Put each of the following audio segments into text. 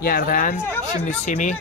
Yerden şimdi Semih.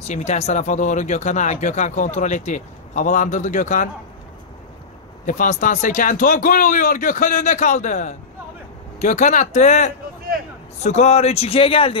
Semih ters tarafa doğru Gökhan'a. Gökhan kontrol etti. Havalandırdı Gökhan. Defanstan seken top gol oluyor. Gökhan önde kaldı. Gökhan attı. Skor 3-2'ye geldi.